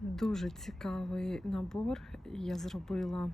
Дуже цікавий набор. Я зробила е,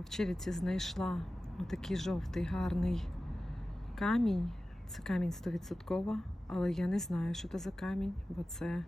в черіці знайшла отакий жовтий гарний камінь. Це камінь 100%, але я не знаю, що це за камінь, бо це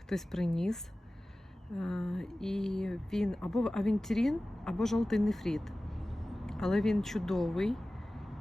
хтось приніс. Е, І він або авентірін, або жовтий нефрит. Але він чудовий.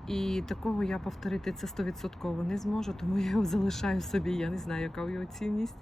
І такого я повторити це 100% не зможу, тому я його залишаю собі. Я не знаю, яка його цінність.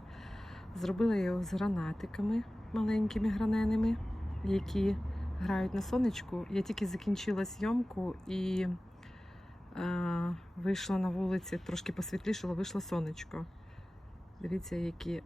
Зробила його з гранатиками маленькими граненими, які грають на сонечку. Я тільки закінчила зйомку і е, вийшла на вулиці, трошки посвітлішало, вийшло сонечко. Дивіться, який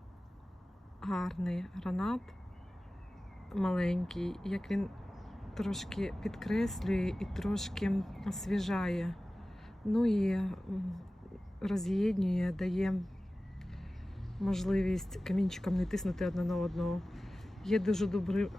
гарний гранат маленький, як він трошки підкреслює і трошки освіжає. Ну і роз'єднює, дає можливість камінчикам не тиснути одне на одного. Є дуже добрий е,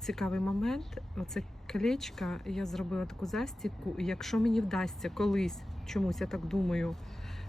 цікавий момент. Оце колечко, я зробила таку застібку. І якщо мені вдасться колись, чомусь я так думаю,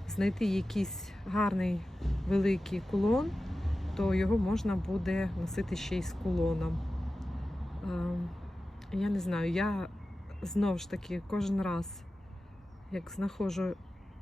знайти якийсь гарний великий кулон, то його можна буде носити ще й з кулоном. Ем, Я не знаю, я знову ж таки кожен раз, як знаходжу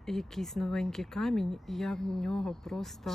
якийсь новенький камінь, і я в нього просто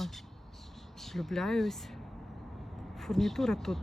влюбляюсь. Фурнітура тут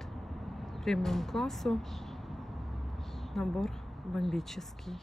преміум класу. Набор бомбічний.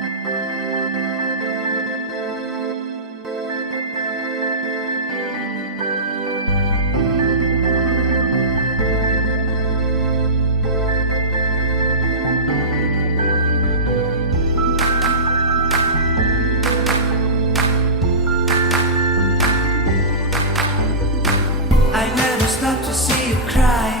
Stop to see you cry.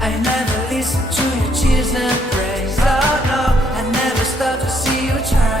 I never listen to your tears and praise. Oh no, I never stop to see you try.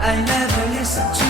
I never listen to